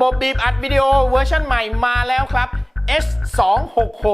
บบบีบอัดวิดีโอเวอร์ชันใหม่มาแล้วครับ S266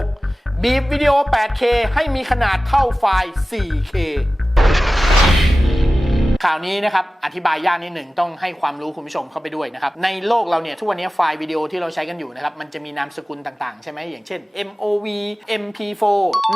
บีบวิดีโอ 8K ให้มีขนาดเท่าไฟล์ 4K ข่าวนี้นะครับอธิบายยากนิดหนึ่งต้องให้ความรู้คุณผู้ชมเข้าไปด้วยนะครับในโลกเราเนี่ยทุกวันนี้ไฟล์วิดีโอที่เราใช้กันอยู่นะครับมันจะมีนามสกุลต่างๆ ใช่ไหมอย่างเช่น MOV MP4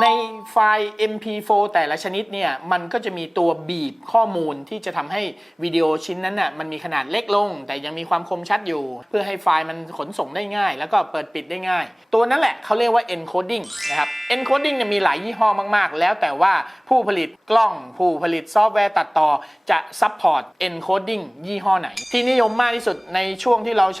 ในไฟล์ MP4 แต่ละชนิดเนี่ยมันก็จะมีตัวบีบข้อมูลที่จะทำให้วิดีโอชิ้นนั้นน่ะมันมีขนาดเล็กลง แต่ยังมีความคมชัดอยู่ เพื่อให้ไฟล์มันขนส่งได้ง่าย แล้วก็เปิดปิดได้ง่าย ตัวนั้นแหละเขาเรียกว่า encoding นะครับ encoding เนี่ยมีหลายยี่ห้อมากๆ แล้วแต่ว่าผู้ผลิตกล้องผู้ผลิตซอฟต์แวร์ตัดต่อจะซัพพอร์ต encoding ยี่ห้อไหน ที่นิยมมากที่สุดในช่วงที่เราใ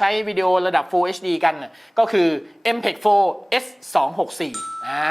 ช้วิดีโอระดับ Full HD กันน่ะก็คือ MPEG 4 S264 อ่า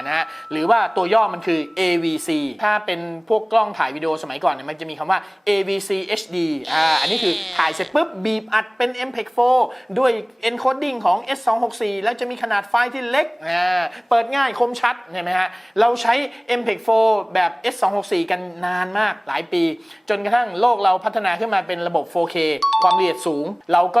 นะฮะหรือว่าตัวย่อมันคือ AVC ถ้าเป็นพวกกล้องถ่ายวิดีโอสมัยก่อนเนี่ยมันจะมีคำว่า AVC HD อ่าอันนี้คือถ่ายเสร็จปุ๊บ บีบอัดเป็น MPEG 4ด้วย encoding ของ S264 แล้วจะมีขนาดไฟล์ที่เล็กอ่าเปิดง่ายคมชัดใช่ไหมฮะเราใช้ MPEG 4แบบ S264 กันนานมากหลายปี จนกระทั่งโลกเราพัฒนาขึ้นมาเป็นระบบ 4K ความละเอียดสูง เราก็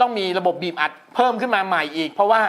ต้องมีระบบบีบอัด เพิ่มขึ้นมาใหม่อีก เพราะว่า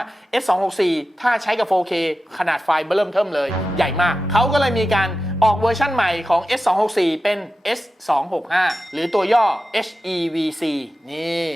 S264 ถ้าใช้กับ 4K ขนาดไฟล์เริ่มเทิมเลย ใหญ่มาก เขาก็เลยมีการออกเวอร์ชั่นใหม่ของ S264 เป็น S265 หรือตัวย่อ HEVC นี่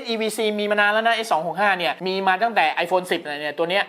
HEVC มีมานานแล้วนะ S265 เนี่ย มีมาตั้งแต่ iPhone 10เนี่ย ตัวเนี้ย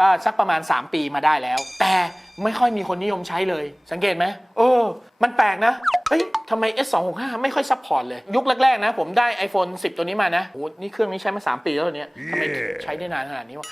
อ่าสักประมาณ 3 ปีมาได้แล้ว แต่ไม่ค่อยมีคนนิยมใช้เลย สังเกตไหมเออ มันแปลกนะ เฮ้ยทำไม S265 ไม่ค่อยซัพพอร์ตเลย ยุคแรก ๆ นะ ผมได้ iPhone 10 ตัวนี้มานะโอ้นี่เครื่องนี้ใช้มา 3 ปีแล้วตัวเนี้ยทำไมใช้ได้นานขนาดนี้วะ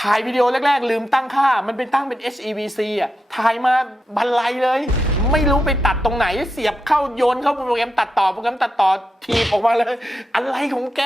ถ่ายวิดีโอแรก ๆ ลืมตั้งค่า มันเป็นตั้งเป็น HEVC อะ ถ่ายมาบันไลเลย ไม่รู้ไปตัดตรงไหน เสียบเข้าโยนเข้าโปรแกรมตัดต่อโปรแกรมตัดต่อทีบออกมาเลย อะไรของแก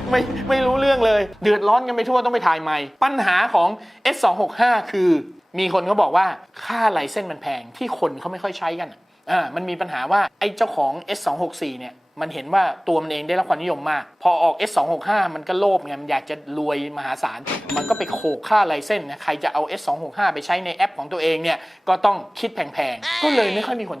ไม่ไม่รู้เรื่องเลย เดือดร้อนกันไปทั่วต้องไปถ่ายใหม่ ปัญหาของ S265 คือ มีคนเขาบอกว่าค่าไลเส้นมันแพงที่คนเขาไม่ค่อยใช้กันอะอ่ามันมีปัญหาว่าไอ้เจ้าของ S264 เนี่ย มันเห็นว่าตัวมันเองได้รับความนิยมมาก พอออก S265 มันก็โลภไงมันอยากจะรวยมหาศาล มันก็ไปโขกค่าไลเส้นนะใครจะเอา S265 ไปใช้ในแอปของตัวเองเนี่ยก็ต้องคิดแพงๆ ก็เลยไม่ค่อยมีคน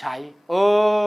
ใช้ เออ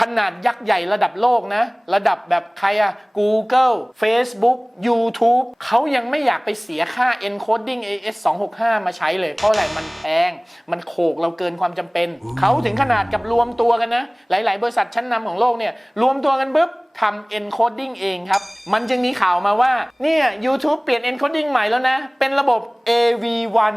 ขนาดยักษ์ใหญ่ระดับโลกนะ ระดับแบบใครอะ Google Facebook YouTube เขายังไม่อยากไปเสียค่า encoding AS265 มาใช้เลย เพราะอะไรมันแพงมันโขกเราเกินความจำเป็น เขาถึงขนาดกับรวมตัวกันนะ หลาย ๆ บริษัทชั้นนำของโลกเนี่ยรวมตัวกันปุ๊บ ทำ encoding เองครับ มันจึงมีข่าวมาว่า เนี่ย YouTube เปลี่ยน encoding ใหม่แล้วนะ เป็นระบบ AV1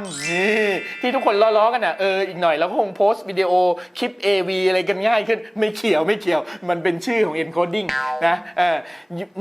นี่ที่ทุกคนล้อๆกันอะเอออีกหน่อยเราก็คงโพสต์วิดีโอคลิป AV อะไรกันง่ายขึ้น ไม่เกี่ยวไม่เกี่ยว มันเป็นชื่อของ encoding นะเออ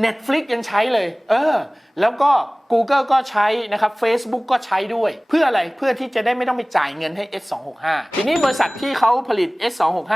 Netflix ยังใช้เลย เออ แล้วก็ Google ก็ใช้นะครับ Facebook ก็ใช้ด้วย เพื่ออะไรเพื่อที่จะได้ไม่ต้องไปจ่ายเงินให้ S265 ทีนี้บริษัทที่เขาผลิต S265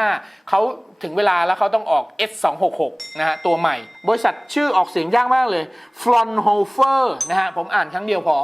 เขาถึงเวลาแล้วเขาต้องออก S266 นะฮะตัวใหม่ บริษัทชื่อออกเสียงยากมากเลย f r o n h o f e r นะฮะ ผมอ่านครั้งเดียวพอ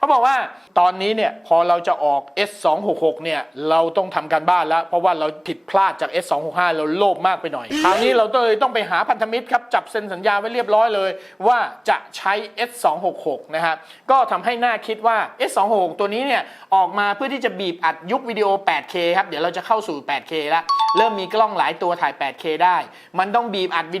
เขาบอกว่าตอนนี้เนี่ยพอเราจะออก S266 เนี่ยเราต้องทำการบ้านแล้ว เพราะว่าเราผิดพลาดจาก S265 เราโลภมากไปหน่อย คราวนี้เราก็เลยต้องไปหาพันธมิตรครับ จับเซ็นสัญญาไว้เรียบร้อยเลย ว่าจะใช้ S266 นะครับก็ทำให้น่าคิดว่า S266 ตัวนี้เนี่ยออกมาเพื่อที่จะบีบอัดยุควิดีโอ 8K ครับ เดี๋ยวเราจะเข้าสู่ 8K แล้วเริ่มมีกล้องหลายตัวถ่าย 8K ได้ มันต้องบีบอัดวิ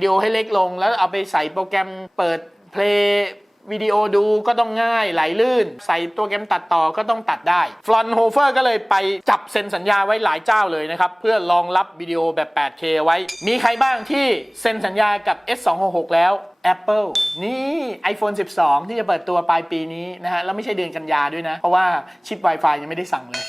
ดีโอให้เล็กลง แล้วเอาไปใส่โปรแกรมเปิดเพลย์ วิดีโอดูก็ต้องง่ายไหลลื่น ใส่ตัวเกมตัดต่อก็ต้องตัดได้ฟลอนโฮเฟอร์ก็เลยไปจับเซ็นสัญญาไว้หลายเจ้าเลยนะครับ เพื่อรองรับวิดีโอแบบ 8K ไว้ มีใครบ้างที่เซ็นสัญญากับ S266 แล้ว Apple นี่ iPhone 12 ที่จะเปิดตัวปลายปีนี้นะฮะ แล้วไม่ใช่เดือนกันยาด้วยนะ เพราะว่าชิป Wi-Fi ยังไม่ได้สั่งเลย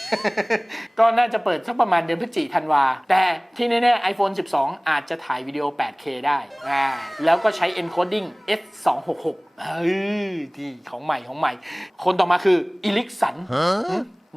ก็น่าจะเปิดสักประมาณเดือนพฤศจิกธันวา แต่ที่แน่ๆ iPhone 12 อาจจะถ่ายวิดีโอ 8K ได้อ่าแล้วก็ใช้ encoding S266 เฮ้ยที่ของใหม่ของใหม่ คนต่อมาคือ e l i x s o n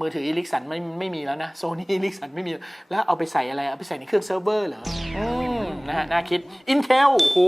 มือถือ e l i x s o n ไม่ไม่มีแล้วนะโซนี่ e l i x s o n ไม่มี แล้วเอาไปใส่อะไร เอาไปใส่ในเครื่องเซิร์ฟเวอร์เหรออืมนะฮะน่าคิด Intel โห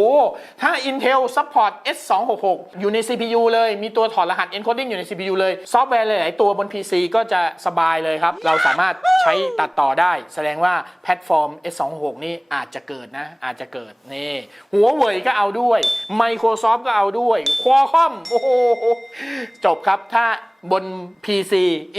ถ้า Intel support S266 อยู่ใน CPU เลย มีตัวถอดรหัส encoding อยู่ใน CPU เลย ซอฟต์แวร์หลาย ๆ ตัวบน PC ก็จะสบายเลยครับ เราสามารถใช้ตัดต่อได้ แสดงว่าแพลตฟอร์ม S266 นี่อาจจะเกิดนะ อาจจะเกิด นี่ หัวเว่ยก็เอาด้วย Microsoft ก็เอาด้วย Qualcomm โอ้โหจบครับถ้า บน PC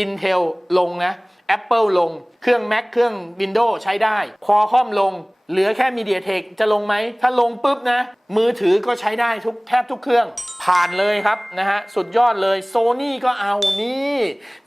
Intel ลงนะ Apple ลง เครื่อง Mac เครื่อง Windows ใช้ได้ Qualcomm ลง เหลือแค่ MediaTek จะลงไหม ถ้าลงปุ๊บนะ มือถือก็ใช้ได้ทุกแทบทุกเครื่อง ผ่านเลยครับนะฮะสุดยอดเลย Sony ก็เอานี่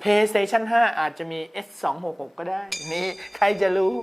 PlayStation 5 อาจจะมี S266 ก็ได้ นี่ใครจะรู้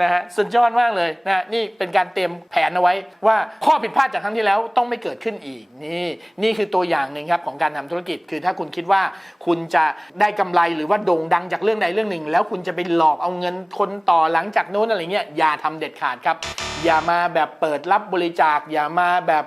นะฮะสุดยอดมากเลยนะะนี่เป็นการเตรียมแผนเอาไว้ว่าข้อผิดพลาดจากครั้งที่แล้วต้องไม่เกิดขึ้นอีกนี่นี่คือตัวอย่างหนึ่งครับของการทำธุรกิจ คือถ้าคุณคิดว่าคุณจะได้กำไรหรือว่าโด่งดังจากเรื่องใดเรื่องหนึ่ง แล้วคุณจะไปหลอกเอาเงินคนต่อหลังจากโน้นอะไรเงี้ยอย่าทำเด็ดขาดครับ อย่ามาแบบเปิดรับบริจาค อย่ามาแบบ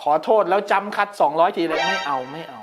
ขอโทษแล้วจำคัด 200 ทีเลยไม่เอาไม่เอา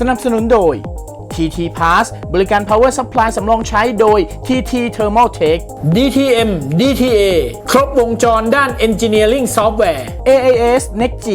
สนับสนุนโดย TT Pass บริการ Power Supply สำรองใช้โดย TT Thermal Tech DTM DTA ครบวงจรด้าน Engineering Software AAS NextG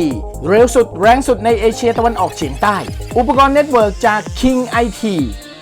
เร็วสุดแรงสุดในเอเชียตะวันออกเฉียงใต้ อุปกรณ์เน็ตเวิร์กจาก King IT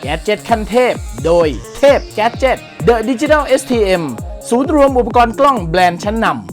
แกจ e t คันเทพ โดยเทพ Gadget The Digital STM ศูนย์รวมอุปกรณ์กล้องแบรนด์ชั้นนำ